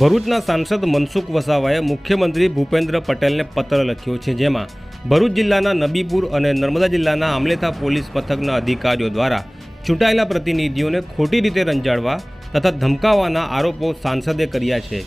ભરૂચના સાંસદ મનસુખ વસાવાએ મુખ્યમંત્રી ભૂપેન્દ્ર પટેલને પત્ર લખ્યો છે, જેમાં ભરૂચ જિલ્લાના નબીપુર અને નર્મદા જિલ્લાના આમલેથા પોલીસ મથકના અધિકારીઓ દ્વારા ચૂંટાયેલા પ્રતિનિધિઓને ખોટી રીતે રંજાડવા તથા ધમકાવવાના આરોપો સાંસદે કર્યા છે.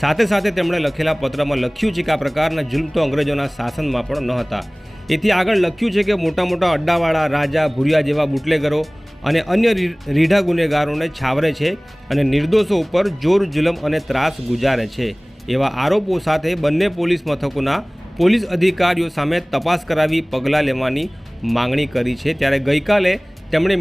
સાથે સાથે તેમણે લખેલા પત્રમાં લખ્યું છે કે આ પ્રકારના જુલ્મ તો અંગ્રેજોના શાસનમાં પણ ન હતા એથી આગળ લખ્યું છે કે મોટા મોટા અડ્ડાવાળા રાજા ભુરિયા જેવા બુટલેગરો અને અન્ય રીઢા ગુનેગારોને છાવરે છે અને નિર્દોષો ઉપર જોર જુલમ અને ત્રાસ ગુજારે છે. એવા આરોપો સાથે બંને પોલીસ મથકોના પોલીસ અધિકારીઓ સામે તપાસ કરાવી પગલાં લેવાની માંગણી કરી છે. ત્યારે ગઈકાલે તેમણે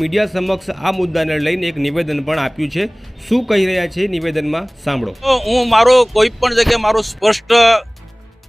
મીડિયા સમક્ષ આ મુદ્દાને લઈને એક નિવેદન પણ આપ્યું છે. શું કહી રહ્યા છે નિવેદનમાં સાંભળો. હું મારો કોઈ પણ જગ્યાએ મારો સ્પષ્ટ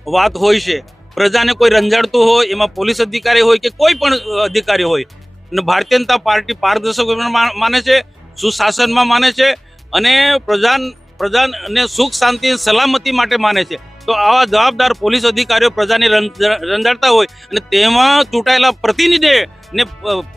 વાત હોય છે. પ્રજાને કોઈ રંજાડતું હોય, એમાં પોલીસ અધિકારી હોય કે કોઈ પણ અધિકારી હોય અને ભારતીય જનતા પાર્ટી પારદર્શક માને છે, સુશાસનમાં માને છે અને પ્રજા પ્રજાને સુખ, શાંતિ સલામતી માટે માને છે. તો આવા જવાબદાર પોલીસ અધિકારીઓ પ્રજાને રંજ- રંજાડતા હોય અને તેમાં ચૂંટાયેલા પ્રતિનિધિ ને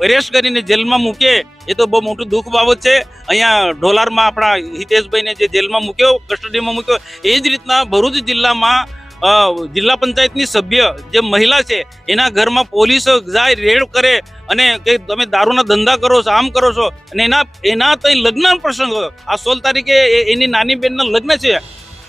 અરેસ્ટ કરીને જેલમાં મૂકે, એ તો બહુ મોટું દુઃખ બાબત છે. અહીંયા ઢોલારમાં આપણા હિતેશભાઈને જે જેલમાં મૂક્યો, કસ્ટડીમાં મૂક્યો, એ જ રીતના ભરૂચ જિલ્લામાં જિલ્લા પંચાયતની સભ્ય જે મહિલા છે, એના ઘરમાં પોલીસ જાય, રેડ કરે અને કે તમે દારૂના ધંધા કરો છો, આમ કરો છો અને એના એના તઈ લગ્ન પ્રસંગ. આ સોળ તારીખે એની નાની બહેનના લગ્ન છે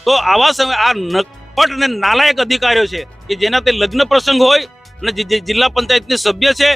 તો આવા સમય, આ નકપટ અને નાલાયક અધિકારીઓ છે કે જેના તે લગ્ન પ્રસંગ હોય અને જે જિલ્લા પંચાયતની સભ્ય છે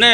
ને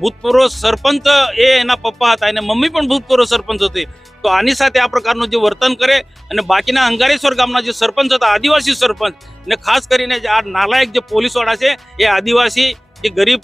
ભૂતપૂર્વ સરપંચ એ એના પપ્પા હતા. અને મમ્મી પણ ભૂતપૂર્વ સરપંચ હતી. તો આની સાથે આ પ્રકારનું જે વર્તન કરે અને બાકીના અંગારેશ્વર ગામના જે સરપંચ હતા, આદિવાસી સરપંચ, ને ખાસ કરીને આ નાલાયક જે પોલીસવાળા છે, એ આદિવાસી, જે ગરીબ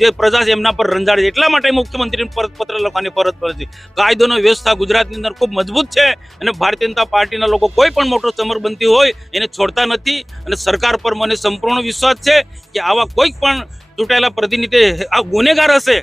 જે પ્રજા છે, એમના પર રંજાડે એટલા માટે મુખ્યમંત્રીને પત્ર લખવાની ફરજ પડે છે. કાયદોનો વ્યવસ્થા ગુજરાતની અંદર ખૂબ મજબૂત છે અને ભારતીય જનતા પાર્ટીના લોકો કોઈ પણ મોટો સમરબંધી હોય, એને છોડતા નથી અને સરકાર પર મને સંપૂર્ણ વિશ્વાસ છે કે આવા કોઈક પણ ચૂંટાયેલા પ્રતિનિધિ આ ગુનેગાર હશે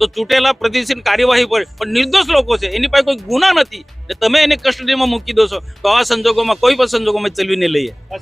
તો ચૂંટેલા પ્રતિનિધિની કાર્યવાહી પર પણ નિર્દોષ લોકો છે. એની પાસે કોઈ ગુના નથી. ને તમે એને કસ્ટડીમાં મૂકી દો છો. તો આવા સંજોગોમાં કોઈ પણ સંજોગોમાં ચલવીને લઈએ. આ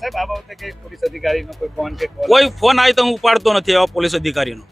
કોઈ ફોન આવે તો હું ઉપાડતો નથી આવા પોલીસ અધિકારીનો.